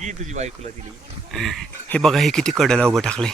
ही तुझी बायकोला दिली. हे बघा हे किती कडला उभं टाकले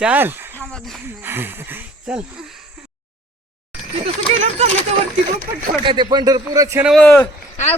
चाल. चल. काय ते पंढरपूरच छे नव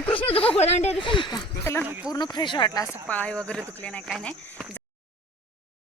कृष्णाचं गोकुळ दांडे का? त्याला पूर्ण फ्रेश वाटलं असं पाय वगैरे दुखले नाही काय नाही.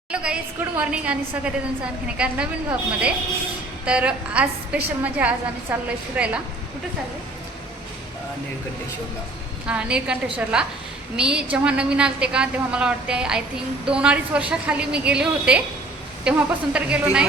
हॅलो गाईज गुड मॉर्निंग आणि सगळं ते तुमचं आणखीन एका नवीन भागमध्ये तर आज स्पेशल म्हणजे आज आम्ही चाललोय फिरायला. कुठे चाललोय हां निळकंठेश्वरला मी जेव्हा नवीन आलते का तेव्हा मला वाटते आय थिंक दोन अडीच वर्षाखाली मी गेले होते. तेव्हापासून तर गेलो नाही.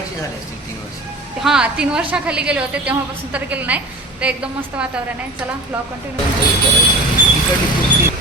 हां तीन वर्षाखाली गेले होते तेव्हापासून तर गेलो नाही. तर एकदम मस्त वातावरण आहे. चला ब्लॉग कंटिन्यू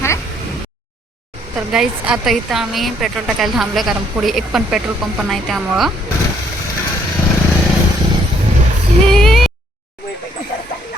हां? तर गाईच आता इथं आम्ही पेट्रोल टाकायला थांबलोय कारण पुढे एक पण पेट्रोल पंप नाही त्यामुळं.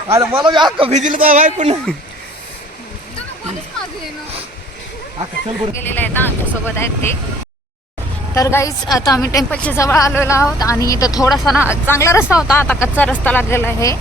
अरे मला बी अक्का भिजलं तर बायकोन गेलेले आहेत आमच्यासोबत आहेत ते. तर गाईज आता आम्ही टेम्पलच्या जवळ आलेलो आहोत आणि इथं थोडासा ना चांगला रस्ता होता आता कच्चा रस्ता लागलेला आहे.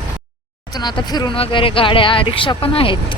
आता फिरून वगैरे गाड्या रिक्षा पण आहेत.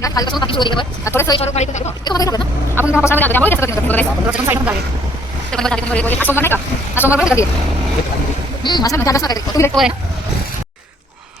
ना? आपण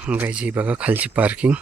गायची बघा खालची पार्किंग.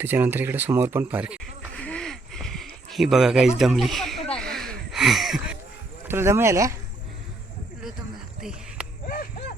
त्याच्यानंतर इकडे समोर पण पार्किंग. ही बघा गाईच दमली. तुला दम आल्या?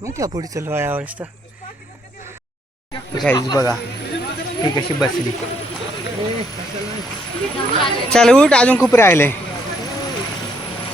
मी त्या पुढे चलवा यावेळेस तर. गाईज बघा ही कशी बसली. चल उठ अजून खूप राहिले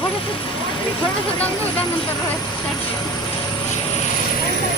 थोडंसं- थोडंसं दम घेऊ, त्यानंतर start करू.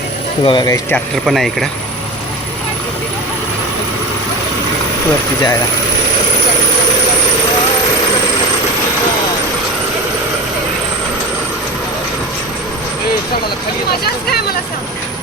हे बघा काही ट्रॅक्टर पण आहे इकडं. वरती जायला.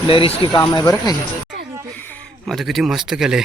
लय रिस्की काम आहे बरं काही मग आता किती मस्त केलंय.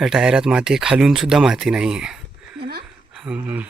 या टायरात माती खालून सुद्धा माती नाही आहे चल. चल. हम्म.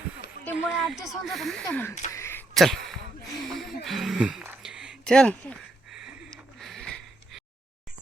त्यामुळे adjust होऊन जातं ना त्यामध्ये. चल हम्म. चल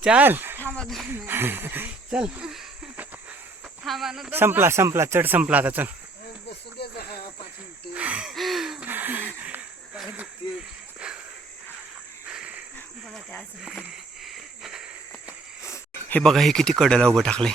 चल. थांबा दोन मिनिटं. चल. थांबा ना दोन संपला संपला चढ संपला आता चल. बघा ते असं. हे बघा हे किती कडला उभं टाकलंय.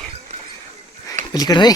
पलीकडे होय.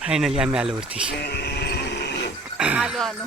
फायनली आम्ही आलो वरती. आलो आलो.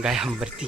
गाय हंबरती.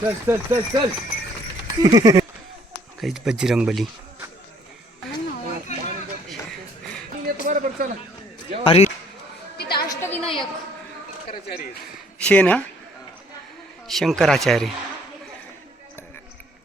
चल चल चल चल. काहीच बजरंग बली. बरोबर चला अरे. तिथं अष्टविनायक. शे ना? शंकराचार्य.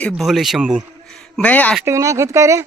ए भोले शंभू. भाई अष्टविनायक आहेत काय रे?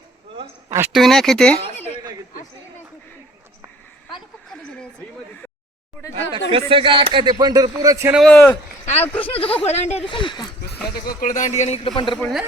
अष्टविनायक आहे ते पाणी खूप खाली गेले आता कसं काय अक्का ते पंढरपूरच छे नव कृष्णाचं गोकुळ दांडे दिसेल का? कृष्णाचं गोकुळ दांडी आणि इकडे पंढरपूर ना?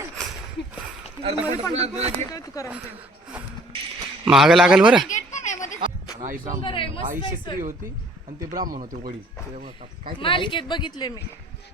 महाग लागेल बरं. गेट पण आहे मध्ये. आई ब्राह्मण आई क्षत्रिय होती आणि ते ब्राह्मण होते वडील. त्याच्यामुळे काय मालिकेत बघितले मी.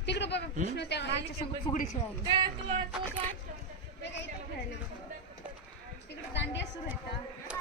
तिकडे बघा कृष्ण त्या फुगडी खेळायला. तिकडे दांडिया सुरू आहेत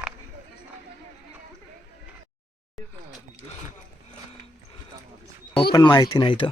हो पण माहिती नाही तर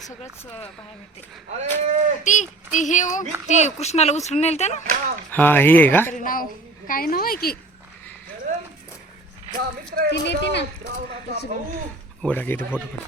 सगळंच अं, बाहेर मिळते ती ती हे हो ती कृष्णाला उचलून नेल ना हा ही आहे का? तरी नाव काय नाव आहे की? ती नेते ना. ओढा की इथे फोटो काढ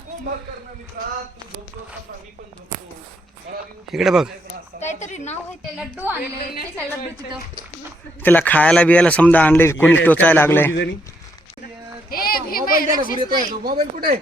इकडे बघ. काहीतरी नाव आहे ते लड्डू आणले ते काय लड्डू तिथं. त्याला खायला बियाला समजा आणले कोणी टोचायला नाही. मोबाईल कुठे?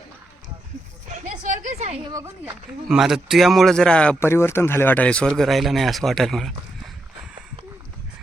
स्वर्गच आहे हे बघून घ्या आता तुझ्यामुळं जरा परिवर्तन झाले वाटायला स्वर्ग राहिला नाही असं वाटायला मला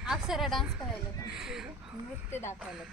अक्षरा डान्स करायला. नृत्य दाखवायला.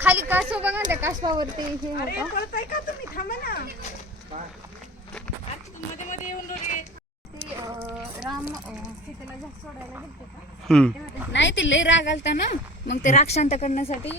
खाली कासव बघा त्या कासवावरती हे होतं. का तुम्ही थांबा ना मध्ये मध्ये येऊन दोघे ते, अं, राम अं, सीतेला सोडायला गेलते का हम्म. नाही ते लय राग आलता ना मग ते राग शांत करण्यासाठी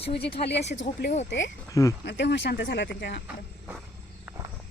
शिवजी खाली असे झोपले होते. हम्म. तेव्हा शांत झाला त्यांच्या.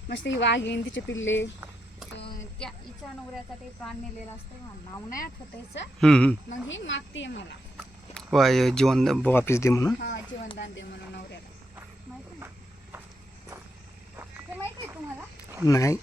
मस्त ही वाघीण तिचे पिल्ले. अं, त्या हिच्या नवऱ्याचा ते प्राण नेलेला असतं हा, नाव नाही आठवत त्याचं हम्म, हम्म. मग ही मागते मला. वाय जीवन वापिस दे म्हणून. हा जीवनदान दे म्हणून नवऱ्याला. माहिती ना हे माहिती आहे तुम्हाला? नाही.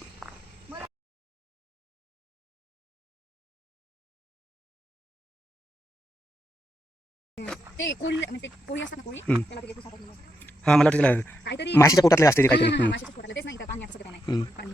ते कोळी म्हणजे कोळी असतात ना कोळी हम्म. त्याला ते सापडलं होतं. हा मला वाटतं तिला काहीतरी माशीच्या पोटातले असते ते काहीतरी हम्म. माशाच्या पोटाला. तेच नाही इथं पाण्याचं सगळं नाही हम्म. पाणी.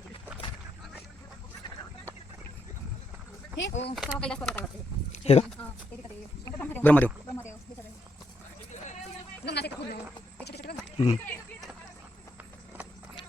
हे अं, सर्व कैलास पर्वत आहे वाटतं. हे का हा, ते तिथं ते- कोणतं ब्रह्मदेव? ब्रह्मदेव ब्रह्मदेव, हे सगळं. गंगाचे इथं खूप ते छोटे छोटे बघ. हम्म.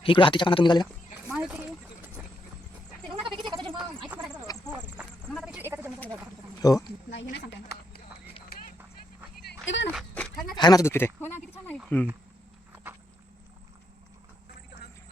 इकडे हातीच्या कानातून निघाले माहिती आहे. ते गंगापेकीचे एकाचा जन्म ऐकून बघायचं बरं. हो. गंगापेकीचे एकाचा जन्म झालेला होता. हो नाही हे नाही सांगता येणार. ते बघा ना खाली ना- आहे माझं दूध पिते हो ना किती छान आहे हम्म.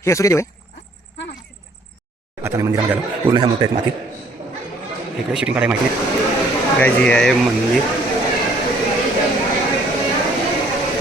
हे सूर्यदेव आहे हा हा आता मी मंदिरामध्ये आलो पूर्ण ह्या मोठ्या आहेत माती इकडे शूटिंग काढायला माहिती नाही काय जे आहे मंदिर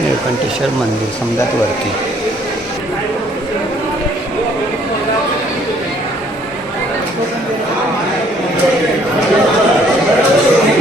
निळकंठेश्वर मंदिर समजात वरती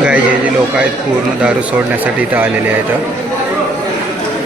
गाय जे जे लोक आहेत पूर्ण दारू सोडण्यासाठी इथं आलेले आहेत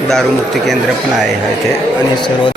दारूमुक्ती केंद्र पण आहे इथे. आणि सर्व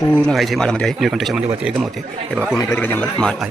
पूर्ण गायचे मालामध्ये आहे. निळकंठेश्वर म्हणजे वरती एकदम होते हे बघा पूर्ण इकडे तिकडे जंगल आहे.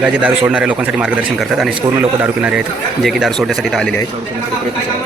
गायचे दारू सोडणाऱ्या लोकांसाठी मार्गदर्शन करतात आणि पूर्ण लोक दारू पिणारे आहेत जे की दारू सोडण्यासाठी आलेले आहेत.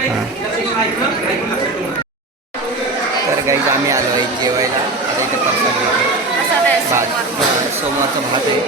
हां तर गाईज आम्ही आलो आहे जेवायला. आता भात. सोमवारचा भात आहे.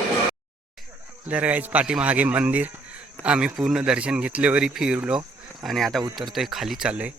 तर गाईज पाठीमागे मंदिर. आम्ही पूर्ण दर्शन घेतल्यावरी फिरलो. आणि आता उतरतोय खाली चाललोय.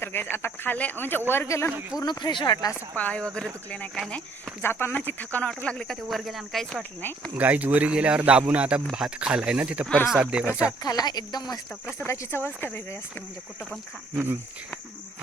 तर गाईज आता खाले म्हणजे वर गेलो ना पूर्ण फ्रेश वाटलं. असं पाय वगैरे दुखले नाही काय नाही. जातानाची थकान वाटू लागली का ते वर गेल्यानं काहीच वाटलं नाही. गाईज वरी गेल्यावर दाबून आता भात खालाय ना तिथं प्रसाद देवाचा. प्रसाद खाला एकदम मस्त. प्रसादाची चवच का वेगळी असते म्हणजे कुठं पण खा.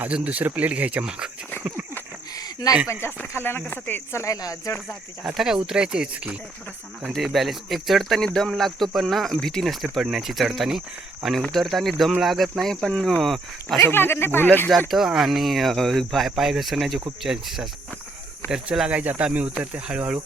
अजून दुसरं प्लेट घ्यायच्या मागवते नाही पण जास्त खाल्लं ना कसं ते चलायला जड जाते जास्त. आता काय उतरायचेच की. थोडस ना पण ते बॅलेन्स एक चढताना दम लागतो पण ना भीती नसते पडण्याची चढताना. आणि उतरताना दम लागत नाही पण अं, असं लागत नाही भु- भुलत जातं आणि अं, पाय पाय घसरण्याचे खूप चान्सेस असतात. तर चला काय आता आम्ही उतरते हळूहळू.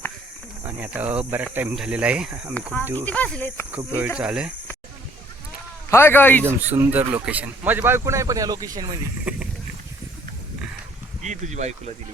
आणि आता बराच टाइम झालेला आहे. आम्ही खूप हा, किती दिवस वाजले? खूप वेळ चालू हाय गाईज एकदम सुंदर लोकेशन माझी बायको नाही पण या लोकेशनमध्ये. ही तुझी बायकोला दिली.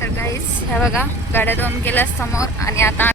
तर गाईस हे बघा गाड्या दोन गेल्या समोर आणि आता